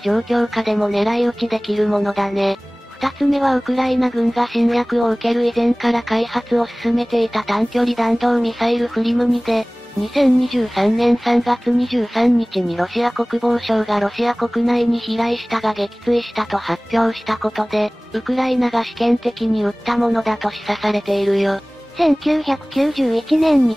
状況下でも狙い撃ちできるものだね。二つ目はウクライナ軍が侵略を受ける以前から開発を進めていた短距離弾道ミサイルフリムニで、2023年3月23日にロシア国防省がロシア国内に飛来したが撃墜したと発表したことで、ウクライナが試験的に撃ったものだと示唆されているよ。1991年に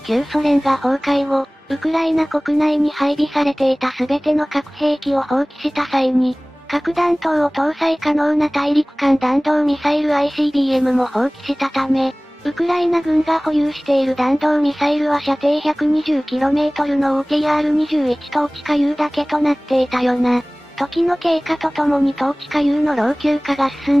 旧ソ連が崩壊後、ウクライナ国内に配備されていた全ての核兵器を放棄した際に、核弾頭を搭載可能な大陸間弾道ミサイル ICBM も放棄したため、ウクライナ軍が保有している弾道ミサイルは射程 120km の OTR-21 統治下 U だけとなっていたよな。時の経過とともに統治下 U の老朽化が進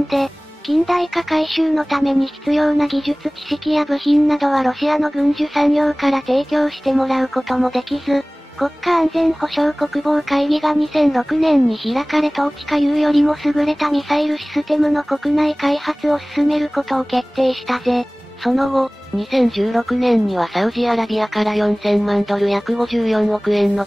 んで、近代化改修のために必要な技術知識や部品などはロシアの軍需産業から提供してもらうこともできず、国家安全保障国防会議が2006年に開かれ統治下 U よりも優れたミサイルシステムの国内開発を進めることを決定したぜ。その後、2016年にはサウジアラビアから4000万ドル約54億円の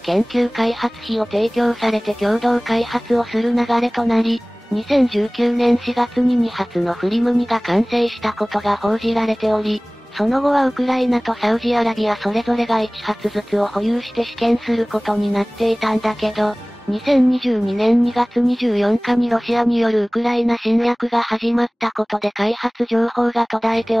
研究開発費を提供されて共同開発をする流れとなり、2019年4月に2発のフリムニが完成したことが報じられており、その後はウクライナとサウジアラビアそれぞれが1発ずつを保有して試験することになっていたんだけど、2022年2月24日にロシアによるウクライナ侵略が始まったことで開発情報が途絶えて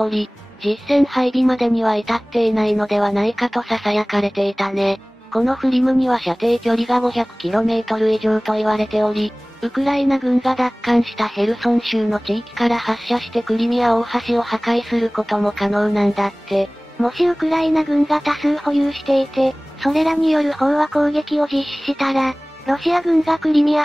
おり、実戦配備までには至っていないのではないかと囁かれていたね。このフリムには射程距離が 500km 以上と言われており、ウクライナ軍が奪還したヘルソン州の地域から発射してクリミア大橋を破壊することも可能なんだって。もしウクライナ軍が多数保有していて、それらによる飽和攻撃を実施したら、ロシア軍がクリミア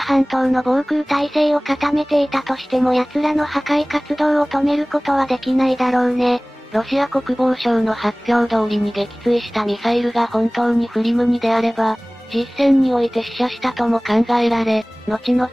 半島の防空体制を固めていたとしても奴らの破壊活動を止めることはできないだろうね。ロシア国防省の発表通りに撃墜したミサイルが本当にフリムニであれば、実戦において死者したとも考えられ、後々、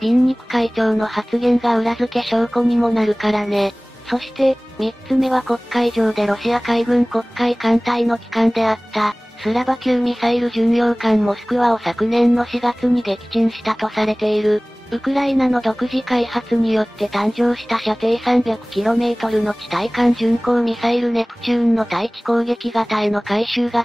ビンニク会長の発言が裏付け証拠にもなるからね。そして、三つ目は国会上でロシア海軍国会艦隊の機関であった、スラバ級ミサイル巡洋艦モスクワを昨年の4月に撃沈したとされている、ウクライナの独自開発によって誕生した射程 300km の地対艦巡航ミサイルネプチューンの対地攻撃型への回収が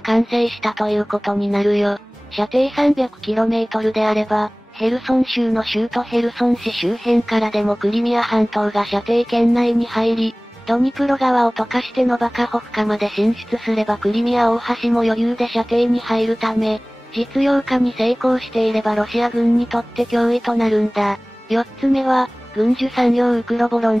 完成したということになるよ。射程 300km であれば、ヘルソン州の州都ヘルソン市周辺からでもクリミア半島が射程圏内に入り、ドニプロ川を溶かしてノバカホフカまで進出すればクリミア大橋も余裕で射程に入るため、実用化に成功していればロシア軍にとって脅威となるんだ。四つ目は、軍需産業ウクロボロン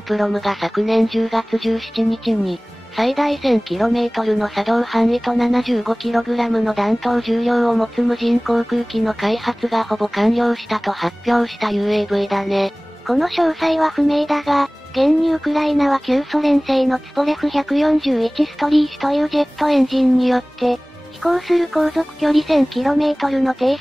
プロムが昨年10月17日に、最大 1000km の作動範囲と 75kg の弾頭重量を持つ無人航空機の開発がほぼ完了したと発表した UAV だね。この詳細は不明だが、現にウクライナは旧ソ連製のツポレフ141ストリースというジェットエンジンによって、飛行する航続距離 1000km の偵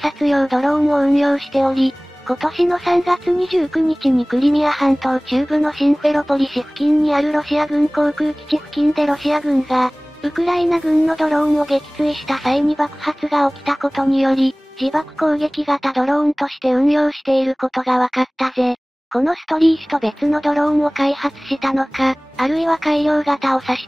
察用ドローンを運用しており、今年の3月29日にクリミア半島中部のシンフェロポリ市付近にあるロシア軍航空基地付近でロシア軍が、ウクライナ軍のドローンを撃墜した際に爆発が起きたことにより、自爆攻撃型ドローンとして運用していることが分かったぜ。このストリースと別のドローンを開発したのか、あるいは改良型を指し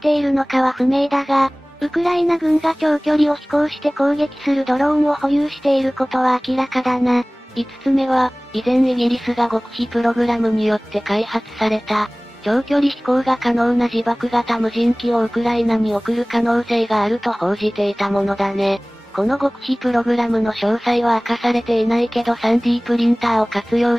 ているのかは不明だが、ウクライナ軍が長距離を飛行して攻撃するドローンを保有していることは明らかだな。5つ目は、以前イギリスが極秘プログラムによって開発された、長距離飛行が可能な自爆型無人機をウクライナに送る可能性があると報じていたものだね。この極秘プログラムの詳細は明かされていないけど 3D プリンターを活用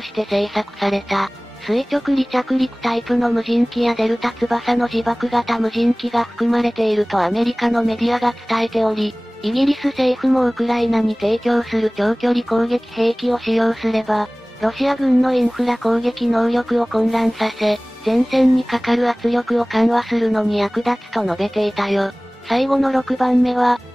して製作された。垂直離着陸タイプの無人機やデルタ翼の自爆型無人機が含まれているとアメリカのメディアが伝えており、イギリス政府もウクライナに提供する長距離攻撃兵器を使用すれば、ロシア軍のインフラ攻撃能力を混乱させ、前線にかかる圧力を緩和するのに役立つと述べていたよ。最後の6番目は、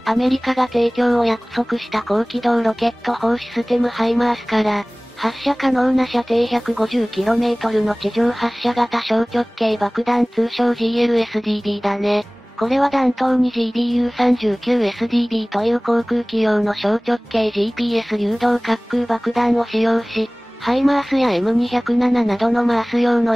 アメリカが提供を約束した高機動ロケット砲システムハイマースから、発射可能な射程 150km の地上発射型小直径爆弾通称 GLSDB だね。これは弾頭に GBU-39SDB という航空機用の小直径 GPS 誘導滑空爆弾を使用し、ハイマースや M207 などのマース用の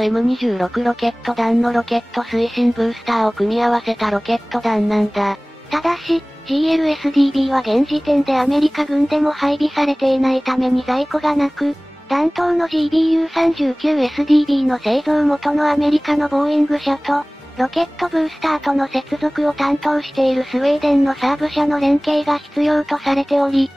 M26 ロケット弾のロケット推進ブースターを組み合わせたロケット弾なんだ。ただし、GLSDB は現時点でアメリカ軍でも配備されていないために在庫がなく、弾頭の GBU-39SDB の製造元のアメリカのボーイング社と、ロケットブースターとの接続を担当しているスウェーデンのサーブ社の連携が必要とされており、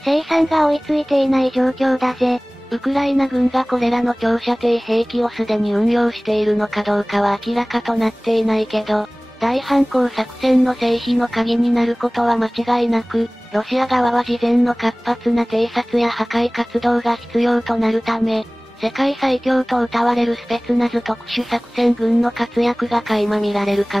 生産が追いついていない状況だぜ。ウクライナ軍がこれらの長射程兵器をすでに運用しているのかどうかは明らかとなっていないけど、大反攻作戦の成否の鍵になることは間違いなく、ロシア側は事前の活発な偵察や破壊活動が必要となるため、世界最強と謳われるスペツナズ特殊作戦軍の活躍が垣間見られるか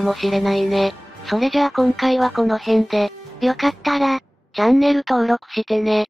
もしれないね。それじゃあ今回はこの辺で、よかったら、チャンネル登録してね。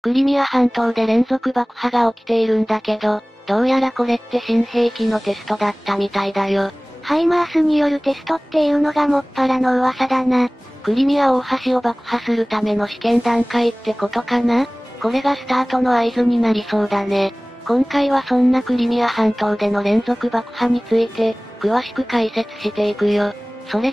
クリミア半島で連続爆破が起きているんだけど、どうやらこれって新兵器のテストだったみたいだよ。ハイマースによるテストっていうのがもっぱらの噂だな。クリミア大橋を爆破するための試験段階ってことかなこれがスタートの合図になりそうだね。今回はそんなクリミア半島での連続爆破について、詳しく解説していくよ。それ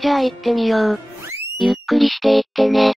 じゃあ行ってみよう。ゆっくりしていってね。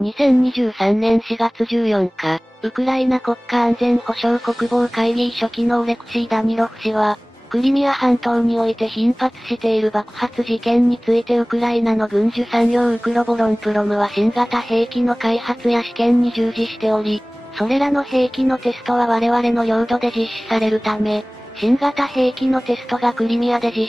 2023年4月14日、ウクライナ国家安全保障国防会議書記のオレクシー・ダニロフ氏は、クリミア半島において頻発している爆発事件についてウクライナの軍需産業ウクロボロンプロムは新型兵器の開発や試験に従事しており、それらの兵器のテストは我々の領土で実施されるため、新型兵器のテストがクリミアで実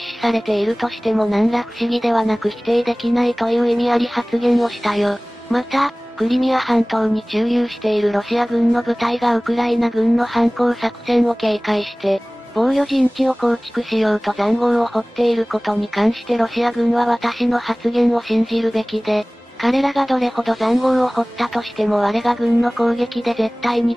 施されているとしても何ら不思議ではなく否定できないという意味あり発言をしたよ。また、クリミア半島に駐留しているロシア軍の部隊がウクライナ軍の反攻作戦を警戒して、防御陣地を構築しようと残壕を掘っていることに関してロシア軍は私の発言を信じるべきで、彼らがどれほど残壕を掘ったとしても我が軍の攻撃で絶対に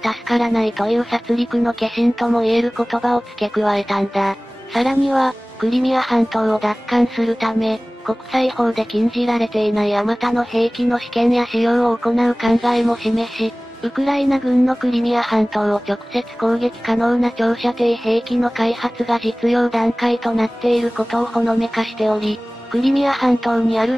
助からないという殺戮の化身とも言える言葉を付け加えたんだ。さらには、クリミア半島を奪還するため、国際法で禁じられていないあまたの兵器の試験や使用を行う考えも示し、ウクライナ軍のクリミア半島を直接攻撃可能な長射程兵器の開発が実用段階となっていることをほのめかしており、クリミア半島にある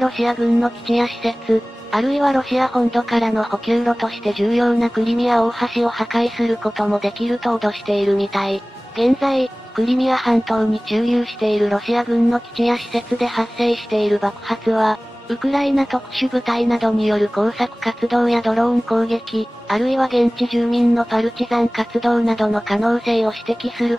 ロシア軍の基地や施設、あるいはロシア本土からの補給路として重要なクリミア大橋を破壊することもできると脅しているみたい。現在、クリミア半島に駐留しているロシア軍の基地や施設で発生している爆発は、ウクライナ特殊部隊などによる工作活動やドローン攻撃、あるいは現地住民のパルチザン活動などの可能性を指摘する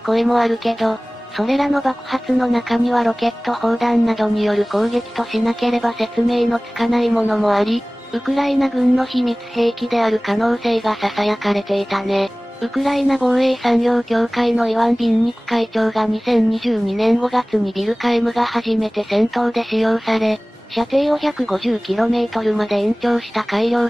声もあるけど、それらの爆発の中にはロケット砲弾などによる攻撃としなければ説明のつかないものもあり、ウクライナ軍の秘密兵器である可能性が囁かれていたね。ウクライナ防衛産業協会のイワン・ビンニク会長が2022年5月にビルカイムが初めて戦闘で使用され、射程を 150km まで延長した改良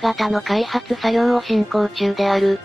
型の開発作業を進行中である。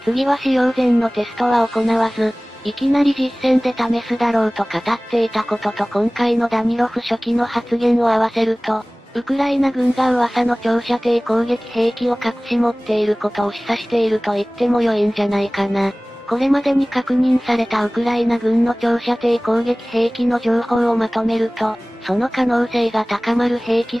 次は使用前のテストは行わず、いきなり実戦で試すだろうと語っていたことと今回のダニロフ初期の発言を合わせると、ウクライナ軍が噂の長射程攻撃兵器を隠し持っていることを示唆していると言っても良いんじゃないかな。これまでに確認されたウクライナ軍の長射程攻撃兵器の情報をまとめると、その可能性が高まる兵器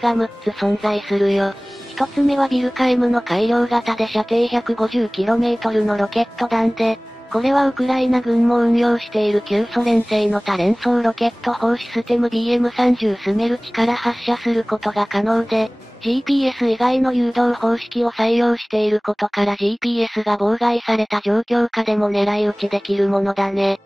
が6つ存在するよ。1つ目はビルカイムの改良型で射程 150km のロケット弾で、これはウクライナ軍も運用している旧ソ連製の多連装ロケット砲システム BM30 スメルチから発射することが可能で、GPS 以外の誘導方式を採用していることから GPS が妨害された状況下でも狙い撃ちできるものだね。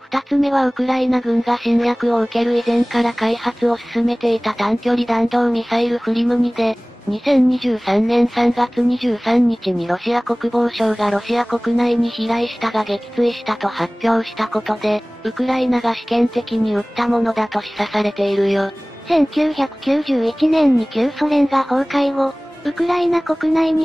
二つ目はウクライナ軍が侵略を受ける以前から開発を進めていた短距離弾道ミサイルフリムニで、2023年3月23日にロシア国防省がロシア国内に飛来したが撃墜したと発表したことで、ウクライナが試験的に撃ったものだと示唆されているよ。1991年に旧ソ連が崩壊後、ウクライナ国内に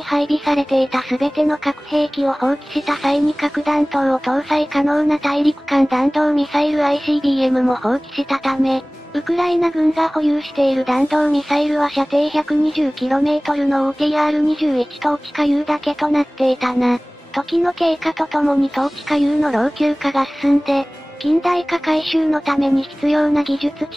配備されていた全ての核兵器を放棄した際に核弾頭を搭載可能な大陸間弾道ミサイル ICBM も放棄したため、ウクライナ軍が保有している弾道ミサイルは射程 120km の OTR-21 統地下 U だけとなっていたな。時の経過とともに統地下 U の老朽化が進んで、近代化改修のために必要な技術知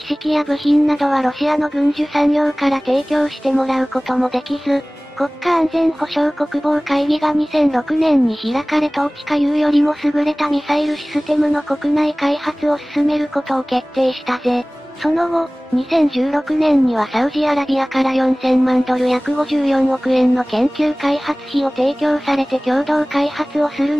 識や部品などはロシアの軍需産業から提供してもらうこともできず、国家安全保障国防会議が2006年に開かれ統治下 U よりも優れたミサイルシステムの国内開発を進めることを決定したぜ。その後、2016年にはサウジアラビアから4000万ドル約54億円の研究開発費を提供されて共同開発をする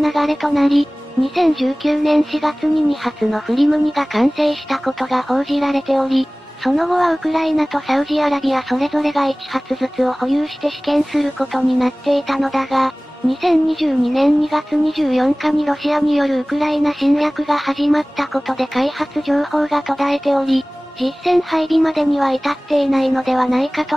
流れとなり、2019年4月に2発のフリム2が完成したことが報じられており、その後はウクライナとサウジアラビアそれぞれが1発ずつを保有して試験することになっていたのだが、2022年2月24日にロシアによるウクライナ侵略が始まったことで開発情報が途絶えており、実戦配備までには至っていないのではないかと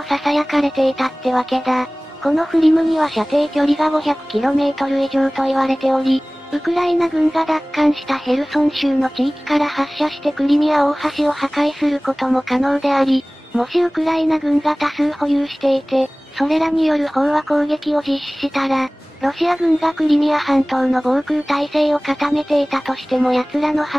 囁かれていたってわけだ。このフリムには射程距離が 500km 以上と言われており、ウクライナ軍が奪還したヘルソン州の地域から発射してクリミア大橋を破壊することも可能であり、もしウクライナ軍が多数保有していて、それらによる飽和攻撃を実施したら、ロシア軍がクリミア半島の防空体制を固めていたとしても奴らの破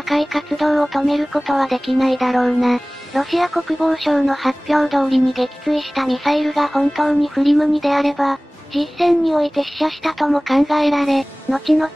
壊活動を止めることはできないだろうな。ロシア国防省の発表通りに撃墜したミサイルが本当にフリムニであれば、実戦において死者したとも考えられ、後々、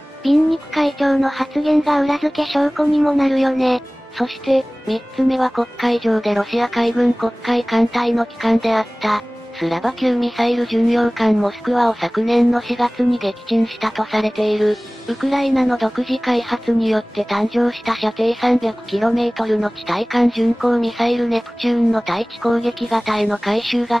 ビンニク会長の発言が裏付け証拠にもなるよね。そして、三つ目は国会上でロシア海軍国会艦隊の機関であった、スラバ級ミサイル巡洋艦モスクワを昨年の4月に撃沈したとされている、ウクライナの独自開発によって誕生した射程 300km の地対艦巡航ミサイルネプチューンの対地攻撃型への回収が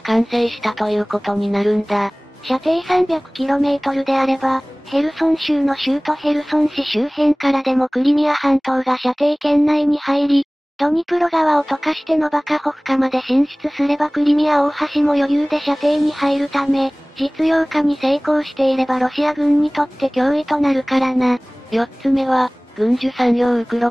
完成したということになるんだ。射程 300km であれば、ヘルソン州の州都ヘルソン市周辺からでもクリミア半島が射程圏内に入り、ドニプロ川を溶かしてノバカホフカまで進出すればクリミア大橋も余裕で射程に入るため、実用化に成功していればロシア軍にとって脅威となるからな。四つ目は、軍需産業ウクロ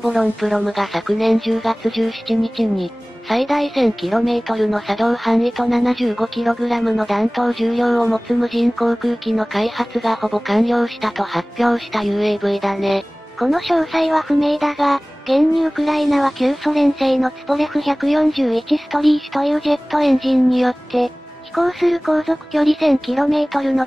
ボロンプロムが昨年10月17日に、最大 1000km の作動範囲と 75kg の弾頭重量を持つ無人航空機の開発がほぼ完了したと発表した UAV だね。この詳細は不明だが、現にウクライナは旧ソ連製のツポレフ141ストリースというジェットエンジンによって、飛行する航続距離 1000km の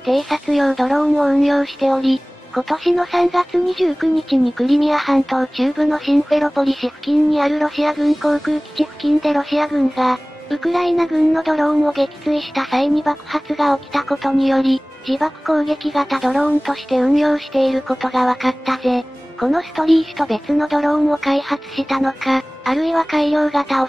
偵察用ドローンを運用しており、今年の3月29日にクリミア半島中部のシンフェロポリシ付近にあるロシア軍航空基地付近でロシア軍が、ウクライナ軍のドローンを撃墜した際に爆発が起きたことにより、自爆攻撃型ドローンとして運用していることが分かったぜ。このストリースと別のドローンを開発したのか、あるいは改良型を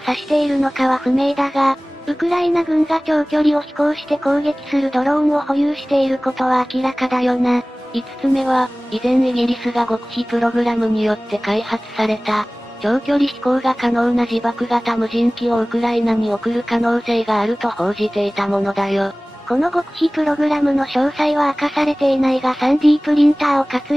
指しているのかは不明だが、ウクライナ軍が長距離を飛行して攻撃するドローンを保有していることは明らかだよな。5つ目は、以前イギリスが極秘プログラムによって開発された、長距離飛行が可能な自爆型無人機をウクライナに送る可能性があると報じていたものだよ。この極秘プログラムの詳細は明かされていないが 3D プリンターを活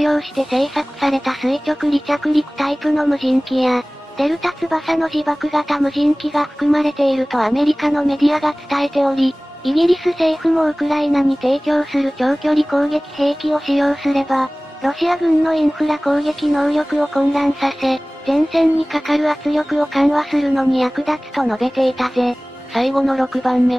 用して製作された垂直離着陸タイプの無人機や、デルタ翼の自爆型無人機が含まれているとアメリカのメディアが伝えており、イギリス政府もウクライナに提供する長距離攻撃兵器を使用すれば、ロシア軍のインフラ攻撃能力を混乱させ、前線にかかる圧力を緩和するのに役立つと述べていたぜ。最後の6番目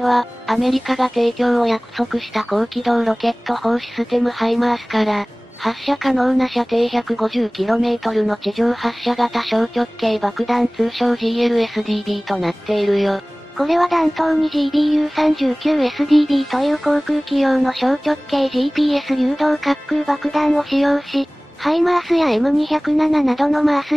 は、アメリカが提供を約束した高機動ロケット砲システムハイマースから、発射可能な射程 150km の地上発射型小直径爆弾通称 GLSDB となっているよ。これは弾頭に GBU39SDB という航空機用の小直径 GPS 誘導滑空爆弾を使用し、ハイマースや M207 などのマース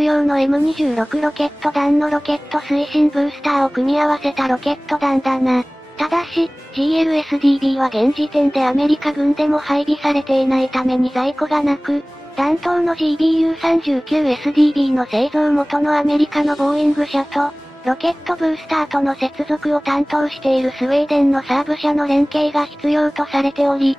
用の M26 ロケット弾のロケット推進ブースターを組み合わせたロケット弾だな。ただし、GLSDB は現時点でアメリカ軍でも配備されていないために在庫がなく、弾頭の GBU39SDB の製造元のアメリカのボーイング社と、ロケットブースターとの接続を担当しているスウェーデンのサーブ社の連携が必要とされており、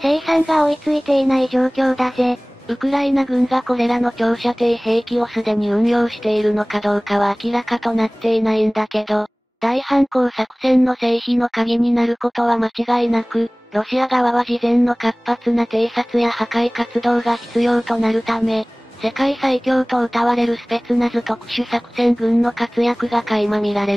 生産が追いついていない状況だぜ。ウクライナ軍がこれらの長射程兵器をすでに運用しているのかどうかは明らかとなっていないんだけど、大反攻作戦の成否の鍵になることは間違いなく、ロシア側は事前の活発な偵察や破壊活動が必要となるため、世界最強と謳われるスペツナズ特殊作戦軍の活躍が垣間見られ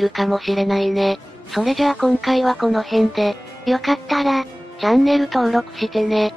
るかもしれないね。それじゃあ今回はこの辺で、よかったら、チャンネル登録してね。